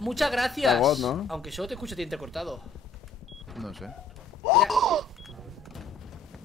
Muchas gracias. Voz, ¿no? Aunque solo te escucho te intercortado. No sé.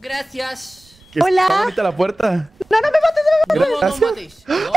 Gracias. Hola. Está bonita la puerta. No, no me mates, no me No, no, no Gracias. matéis. No, no.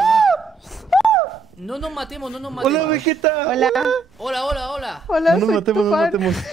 No nos matemos, no nos matemos. Hola, Vegeta. Hola. Hola, hola, hola. Hola, No nos matemos, no nos matemos.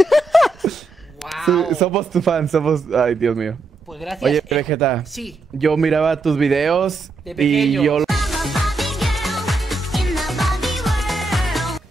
Wow. Somos tu fan, somos. Ay, Dios mío. Pues gracias. Oye, Eh, Vegeta. Sí. Yo miraba tus videos De y yo.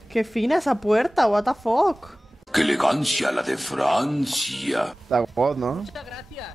Qué fina esa puerta, what the fuck. ¡Qué elegancia la de Francia! La voz, ¿no? Muchas gracias.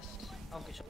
Aunque solo...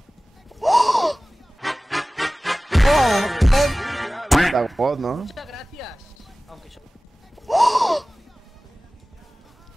La voz, ¿no? Muchas gracias. Aunque solo...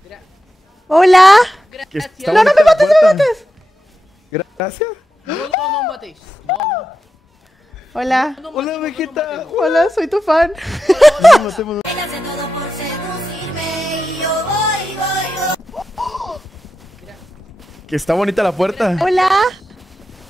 Gra- Hola. Gracias. está No, no me mates, no me mates. Gracias. No, no, no matéis. No, no. Hola. No Hola, Vegeta. Hola, soy tu fan. No matemos, Que está bonita la puerta. Hola.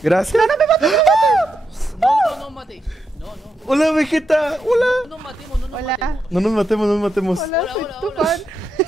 Gracias. No me mates, no me mates. No, no, no matéis. No, no. Hola, Vegeta. Hola. No nos matemos, no nos Hola. matemos. No nos matemos, no nos matemos. Hola, Hola, soy hola, tu hola. fan.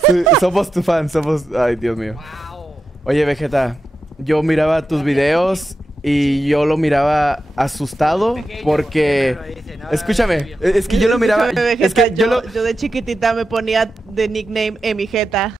Sí, somos tu fan, somos. Ay, Dios mío. Wow. Oye, Vegeta. Yo miraba tus videos y yo lo miraba asustado porque. Escúchame, es que yo lo miraba. Es que yo lo. yo de chiquitita me ponía de nickname Emijeta.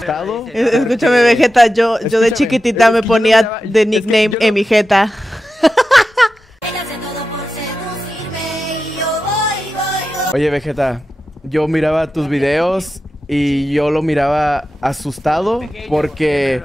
Asustado Es- Escúchame, Vegeta, yo, yo de chiquitita es me que ponía de es que nickname lo- Emijeta. Oye, Vegeta. Yo miraba tus videos y yo lo miraba asustado porque.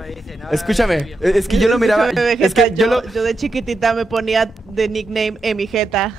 Escúchame, es que yo lo miraba. Escúchame, Es que yo lo. yo de chiquitita me ponía de nickname Emijeta.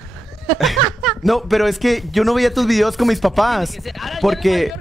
No, pero es que yo no veía tus videos con mis papás. Que Porque.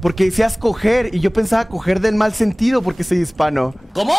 Porque decías coger y yo pensaba coger del mal sentido porque soy hispano. ¿Cómo?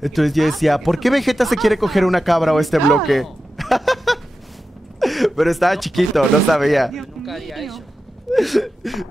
Entonces yo decía, ¿por qué Vegeta se quiere coger una cabra o este bloque? Pero estaba chiquito, no sabía. yo nunca haría eso.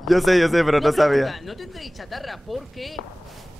Yo sé, yo sé, pero no sabía. No tendréis chatarra porque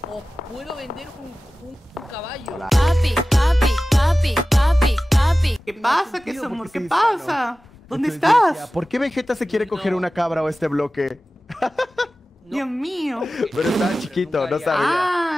os puedo vender un, un caballo. Papi, papi, papi, papi, papi. ¿Qué pasa? ¿Qué porque ¿Qué pasa? ¿Dónde Entonces yo decía, estás? ¿Por qué Vegeta se quiere coger una cabra o este bloque? Dios mío. Pero estaba chiquito, no sabía.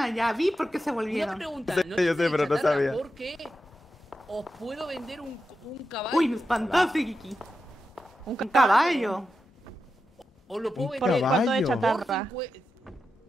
Ah, ya vi por qué se Una volvieron. pregunta, Sí, no yo sé, pero no sabía. Porque os puedo vender un, un caballo. Uy, me espantaste, Kiki. Un Un caballo. Os lo puedo Un vender ¿Cuánto de caballo. chatarra? por cincue-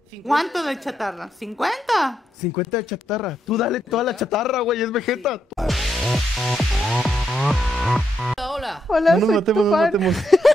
50 ¿Cuánto de chatarra? ¿50? 50 de chatarra. Tú dale toda la chatarra, güey, es Vegeta. Hola, hola. Hola, No nos soy matemos, tu no nos fan. matemos.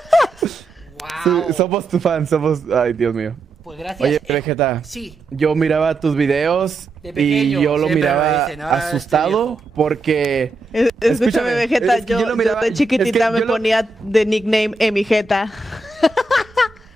Sí, somos tu fan, somos. Ay, Dios mío. Pues gracias. Oye, Eh, Vegeta. Sí. Yo miraba tus videos De y yo lo miraba dicen, "Ah, este asustado viejo". porque. Es- Escúchame, Vegeta, es que yo, yo lo miraba- yo de chiquitita es que me yo lo- ponía de nickname Emijeta.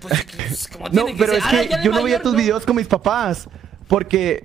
Pues, pues, como No, tiene pero ser. es que de yo no veía tus no. videos con mis papás porque.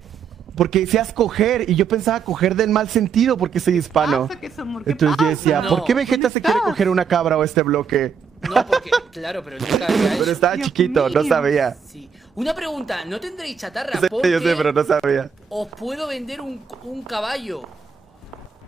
Porque decías coger y yo pensaba coger del mal sentido porque soy hispano. Pasa que somos. ¿Qué Entonces yo decía, No. ¿por qué Vegeta ¿Dónde se quiere coger una cabra o este bloque? No, porque, claro, pero nunca haría eso. Pero estaba Dios chiquito, no sabía. Sí. Una pregunta, ¿no tendréis chatarra? Porque yo sé, pero no sabía. os puedo vender un, un caballo.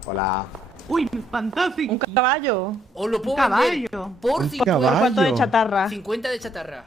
Hola. Uy, me espantaste, Un caballo. Os lo puedo caballo. vender por Un 50, caballo. ¿Cuánto de chatarra? 50 de chatarra.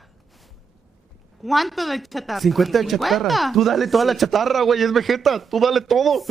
¿Cuánto de chatarra? 50 de chatarra. Tú dale toda la chatarra, güey, es Vegeta. Tú dale todo.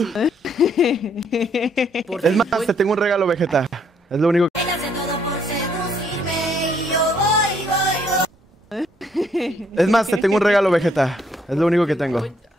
Por Es más, 50. te tengo un regalo, Vegeta. Es lo único que... Es más, te tengo un regalo, Vegeta. Es lo único que tengo. 50.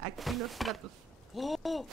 Aquí los platos. Oh,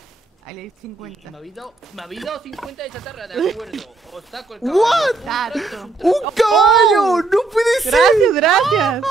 Ahí le di y 50. me habéis dado, me habéis dado 50 de chatarra, de acuerdo. Os saco el caballo. What? Un trato un trato. ¡Un caballo! ¡No puede ser! Gracias, gracias.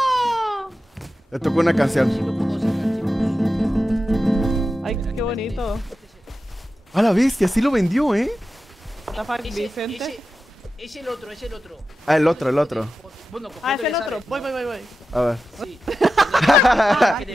Le tocó una canción. Ay, qué bonito. A la bestia, sí lo vendió, ¿eh? Fuck, Ese, Vicente. ese, es el otro, es el otro. Ah, el otro, el otro. Bueno, Ah, es el otro. Voy, voy, voy, voy. A ver. Sí. Ah.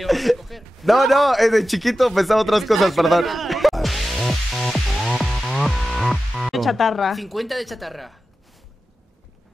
No, no, es de chiquito pensaba otras cosas, perdón. De chatarra. 50 de chatarra.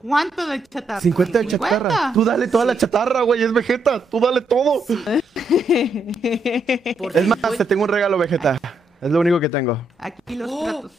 ¿Cuánto de chatarra? 50 de chatarra. Tú dale toda la chatarra, güey, es Vegeta. Tú dale todo. Por Es más, 50. te tengo un regalo, Vegeta. Es lo único que tengo. Aquí los Oh. platos.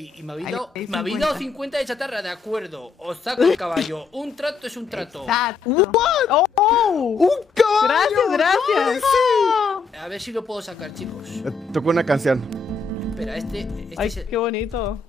Y me habéis dado, me habéis dado 50. 50 de chatarra, de acuerdo. Os saco el caballo. Un trato es un trato. Exacto. ¡Oh! oh. ¡Un caballo! Gracias, gracias. A ver si lo puedo sacar, chicos. Eh, Tocó una canción. Espera, este, este Ay, es el, qué bonito.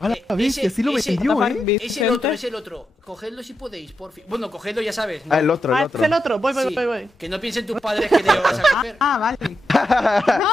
A la Eh, bestia, ese- sí lo ese- vendió, ¿eh? es el otro, es el otro. Cogedlo si podéis, por fin. Bueno, cogedlo ya sabes. ¿no? Ah, el otro, el Ah, otro. es el otro. Voy, voy, Sí, voy, voy. Que no piensen tus padres que te lo vas a coger. Ah, vale.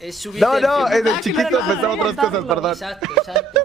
Es subirte No, no, es el Ah, chiquito claro, pensaba otras cosas, perdón. Exacto, exacto.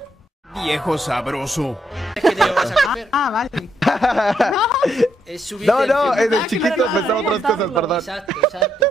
Viejo sabroso. Es que te lo vas a coger. Ah, vale. Es subirte No, no, es el Ah, chiquito pensaba otras cosas, perdón. Exacto, exacto.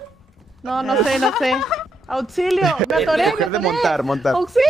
No, no sé, no sé. ¡Auxilio! ¡Me atoré, me Coger de atoré! montar, montar. ¡Auxilio!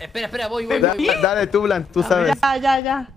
Espera, espera, voy, voy, Da- voy. Dale tú, Blan, tú sabes. Ya, ya, ya.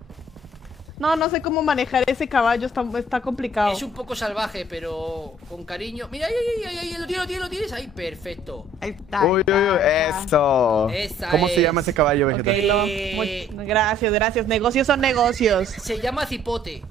No, no sé cómo manejar ese caballo, está, está complicado. Es un poco salvaje, pero con cariño. Mira, ahí, ahí, ahí, ahí, lo tienes, lo tienes, lo tienes. Ahí, perfecto. Ahí está. Uy, uy, uy, eso. Esa ¿Cómo se llama ese caballo vegetal? Ok. Lo- Eh, muy- Gracias, gracias. Negocios son negocios. Se llama cipote.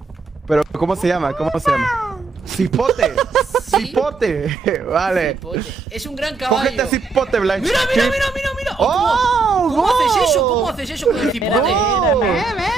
Pero, ¿cómo se llama? ¿Cómo se llama? Cipote. Cipote. Vale. Cipote. Es un gran caballo. Cógete a cipote, Blanche. Mira, mira, mira, mira, mira. ¡Oh, ¿Cómo, cómo no! haces eso? ¿Cómo haces eso con el cipote? ¿Ve, ve?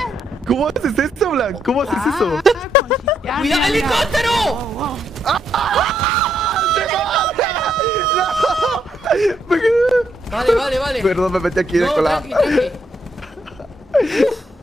¿Cómo haces eso, Blan? ¿Cómo haces eso? Ah, chistear, ¡Cuidado, mira, mira. helicóptero! Wow, wow. Vale, vale, vale. Perdón, me metí aquí de colado.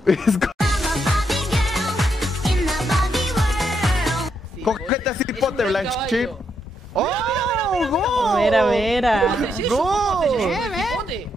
tranqui, tranqui. Es co- Cipote. Blanche. Chip. ¡Oh! ¡Go! A ver, a ver.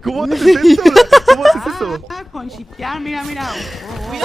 ¿Cómo haces eso? ¿Cómo haces eso. Ah, con chistear, mira, mira. Wow.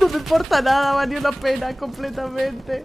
No me importa nada, valió la pena completamente.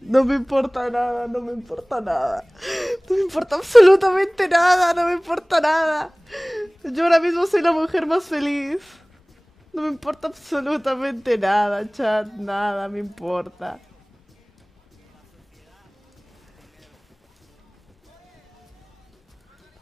No me importa nada, no me importa nada. No me importa absolutamente nada, no me importa nada. Yo ahora mismo soy la mujer más feliz. No me importa absolutamente nada, chat, nada me importa.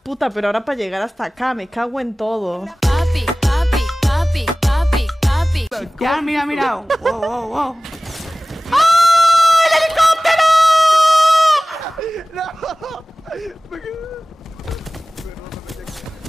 Puta, pero ahora para llegar hasta acá me cago en todo. Papi, papi, papi, papi, papi. Chistear, mira, mira. Wow, wow, wow.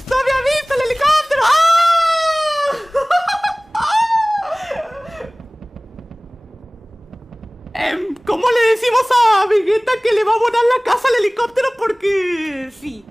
¡No había visto el helicóptero! Em, ¿Cómo le decimos a Vegeta que le va a volar la casa al helicóptero? Porque sí.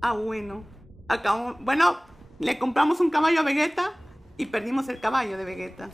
Ah, bueno. Acabamos... Bueno, le compramos un caballo a Vegeta y perdimos el caballo de Vegeta.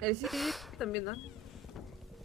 Sí, también, ¿no?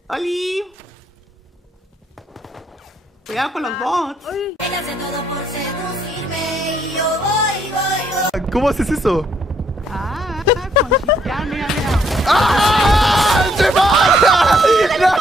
¡Oli! Cuidado con los bots. Él hace todo por seducirme y yo voy, voy, voy. ¿Cómo haces eso? Ah, con chistear, mira, mira. ¡Ah! ¡Se mata! ¡No!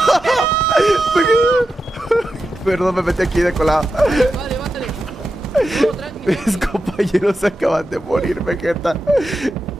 Perdón, me metí aquí de colado. Vale, vale. No, tranqui, Mis compañeros acaban de morir, Vegeta.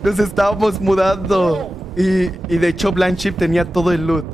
Nos estábamos mudando. Y, y de hecho, Blanchip tenía todo el loot.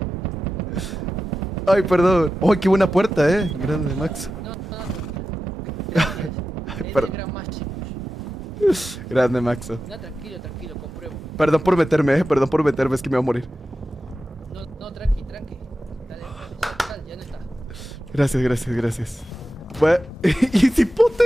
Ay, perdón. ¡Ay, qué buena puerta, eh! Grande, Max. No, no, no. Perdón. Grande, Maxo. No, tranquilo, tranquilo, compruebo. Perdón por meterme, eh. Perdón por meterme, es que me voy a morir. No, no, tranqui, tranqui. Dale, dale, sal, sal, ya no está. Gracias, gracias, gracias. Bueno, ¿Y Cipote?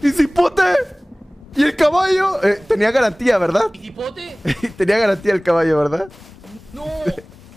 ¿Y Cipote? ¿Y el caballo? Eh, tenía garantía, ¿verdad? ¿Y cipote? tenía garantía el caballo, ¿verdad? No.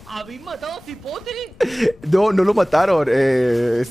¿Habéis matado a cipote? No, no lo mataron. Eh,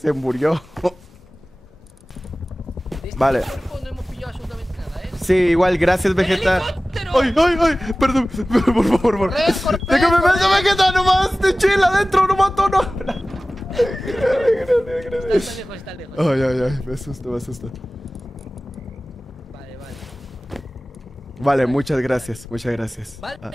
se murió. De este Vale. cuerpo no hemos pillado absolutamente nada, ¿eh? Sí, igual, gracias, Vegeta. ¡Ay, ay, ay! Perdón, por favor, por favor. ¡Déjame ver. Vegeta! ¡Nomás! ¡De chile adentro! ¡No mato, no! Está, lejos, está lejos. Ay, ay, ay, me asusto, me asusto. Vale, vale. Vale, muchas gracias, muchas gracias. Vale. Ah,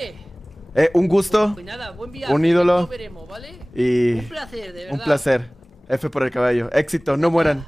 eh, un gusto Pues nada, buen viaje. Un ídolo. Nos veremos, ¿vale? y Un placer, de verdad. un placer. F por el caballo. Éxito, no mueran.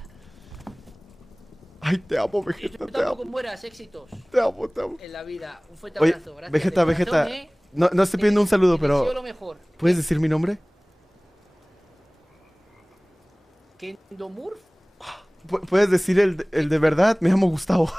Ay, te amo, Vegeta, te amo. mueras éxitos Te amo, te amo. en la vida. Un fuerte Oye, abrazo. Gracias. Vegeta, Vegeta. corazón, ¿eh? No, no estoy pidiendo un saludo, pero. lo mejor. ¿Puedes decir mi nombre? Kendomurf. Pu- ¿Puedes decir el, de- el de verdad? Me llamo Gustavo.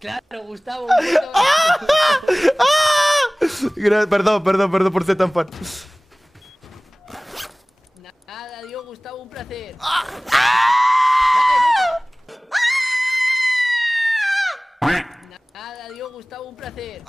Claro, Gustavo. fuerte abrazo. Gra- Perdón, perdón, perdón por ser tan fan. Nada, adiós, Gustavo, un placer. Nada, adiós, Gustavo, un placer.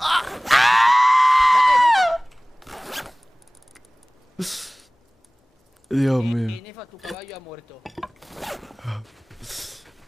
Dios mío. tu caballo ha muerto.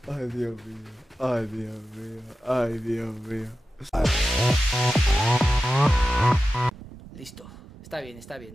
Ay, Dios mío. Ay, Dios mío. Ay, Dios mío. Listo. Está bien, está bien.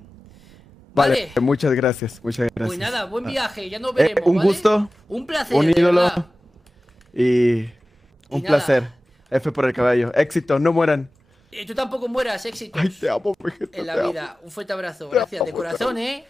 Vale, Vale. muchas gracias, muchas gracias. Pues nada, buen viaje, ya nos Eh, veremos. un ¿vale? gusto, Un placer. un ídolo y un placer. F por el caballo. Éxito, no mueran. Eh, tú tampoco mueras, éxito. Ay, te amo, en la amo. vida. Un fuerte abrazo, Te gracias. De corazón, ¿eh?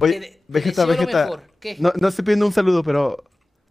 Oye, Vegeta, Vegeta. No, no estoy pidiendo un saludo, pero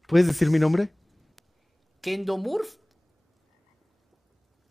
¿puedes decir mi nombre? ¿Kendo Murph?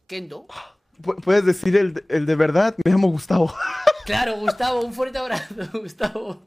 ¿Kendo? Pu- ¿Puedes decir el, de- el de verdad? Me llamo Gustavo. Claro, Gustavo, un fuerte abrazo, Gustavo.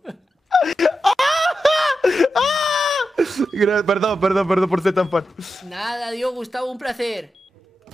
Perdón, perdón, perdón por ser tan fan. Nada, Dios, Gustavo, un placer.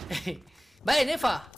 vale, Nefa.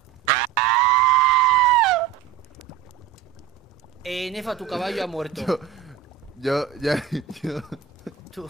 Eh, Nefa, tu caballo ha muerto. Yo, ya, yo... Tu,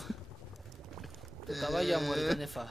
tu caballo ha muerto, Nefa.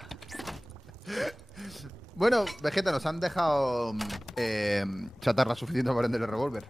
Bueno, Vegeta, nos han dejado eh, chatarra suficiente para vender el revólver.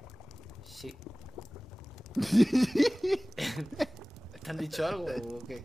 Sí. ¿Te han dicho algo o qué?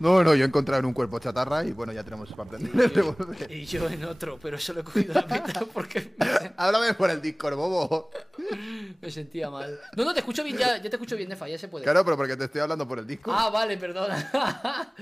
No, no, yo he encontrado en un cuerpo chatarra y bueno, ya tenemos para prender el revólver. Y yo en otro, pero solo he cogido la mitad porque me, Háblame por el Discord, bobo. me sentía mal. No, no, te escucho bien, ya, ya te escucho bien, Nefa, ya se puede. Claro, pero porque te estoy hablando por el Discord. Ah, vale, perdona.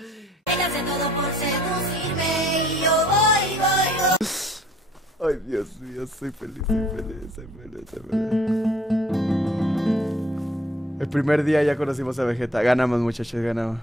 Él hace todo por seducirme y yo voy, voy, voy. Ay, Dios mío, soy feliz, soy feliz, soy feliz, soy feliz. El primer día ya conocimos a Vegeta. Ganamos, muchachos, ganamos.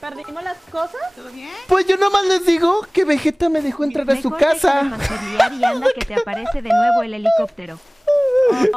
¿Perdimos las cosas? ¿Todo bien? Pues yo nomás les digo que Vegeta me dejó entrar a su casa. y anda que te aparece de nuevo el helicóptero.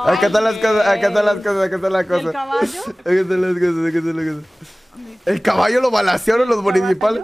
Acá están las cosas, acá están las cosas, acá están las ¿Y cosas. el caballo? Acá están las cosas, acá están las cosas. El caballo lo balacearon los municipales.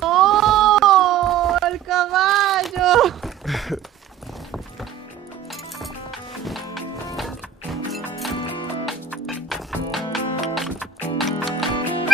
¡No! ¡El caballo!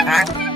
Voy,